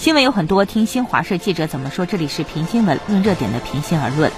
新闻有很多，听新华社记者怎么说。这里是评新闻，论热点的平心而论。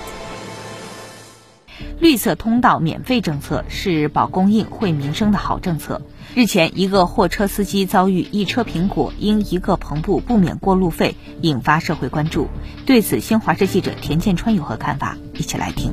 绿色通道免费政策是保供应、惠民生的好政策。日前，一个货车司机遭遇一车苹果因一个篷布不免过路费，引发社会关注。对此，新华社记者田建川有何看法？一起来听。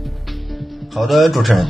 好的，主持人，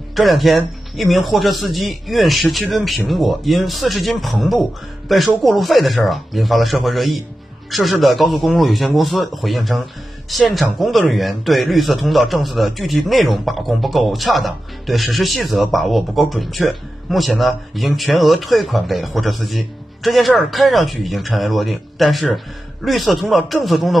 这两天一名货车司机运十七吨苹果因四十斤篷布被收过路费的事儿啊，引发了社会热议。涉事的高速公路有限公司回应称。现场工作人员对绿色通道政策的具体内容把控不够恰当，对实施细则把握不够准确。目前呢，已经全额退款给货车司机。这件事儿看上去已经尘埃落定，但是绿色通道政策中的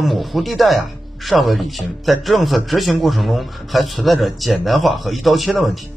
模糊地带啊，尚未理清，在政策执行过程中还存在着简单化和一刀切的问题。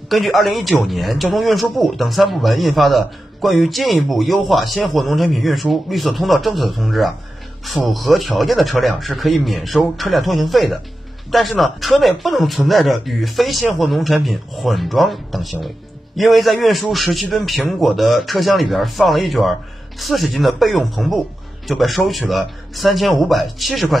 根据二零一九年交通运输部等三部门印发的关于进一步优化鲜活农产品运输绿色通道政策的通知啊。符合条件的车辆是可以免收车辆通行费的，但是呢，车内不能存在着与非鲜活农产品混装等行为，因为在运输十七吨苹果的车厢里边放了一卷四十斤的备用篷布，就被收取了三千五百七十块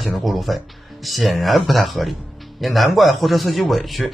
钱的过路费，显然不太合理，也难怪货车司机委屈。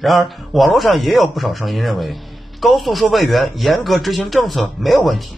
然而，网络上也有不少声音认为，高速收费员严格执行政策没有问题。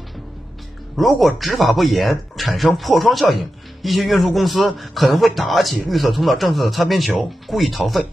如果执法不严，产生破窗效应，一些运输公司可能会打起绿色通道政策的擦边球，故意逃费。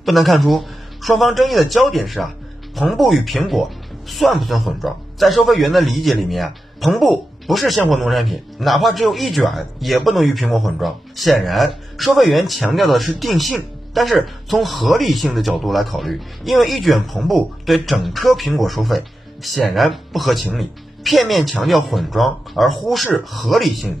不难看出，双方争议的焦点是啊，篷布与苹果算不算混装？在收费员的理解里面啊，篷布不是鲜活农产品，哪怕只有一卷，也不能与苹果混装。显然，收费员强调的是定性，但是从合理性的角度来考虑，因为一卷篷布对整车苹果收费，显然不合情理。片面强调混装，而忽视合理性，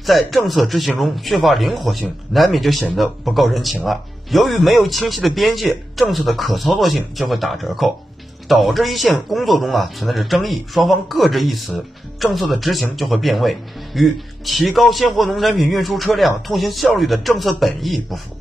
在政策执行中缺乏灵活性，难免就显得不够人情了。由于没有清晰的边界，政策的可操作性就会打折扣，导致一线工作中啊存在着争议，双方各执一词，政策的执行就会变味，与提高鲜活农产品运输车辆通行效率的政策本意不符。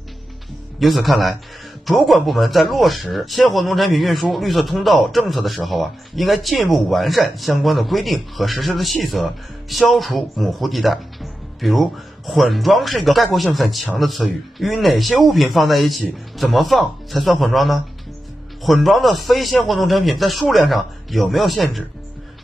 由此看来。主管部门在落实鲜活农产品运输绿色通道政策的时候啊，应该进一步完善相关的规定和实施的细则，消除模糊地带。比如，混装是一个概括性很强的词语，与哪些物品放在一起，怎么放才算混装呢？混装的非鲜活农产品在数量上有没有限制？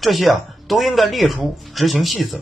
这些啊，都应该列出执行细则。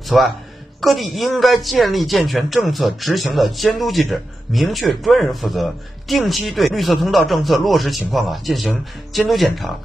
此外，各地应该建立健全政策执行的监督机制，明确专人负责，定期对绿色通道政策落实情况啊进行监督检查，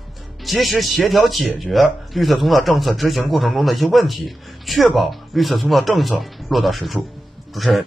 及时协调解决绿色通道政策执行过程中的一些问题，确保绿色通道政策落到实处。主持人。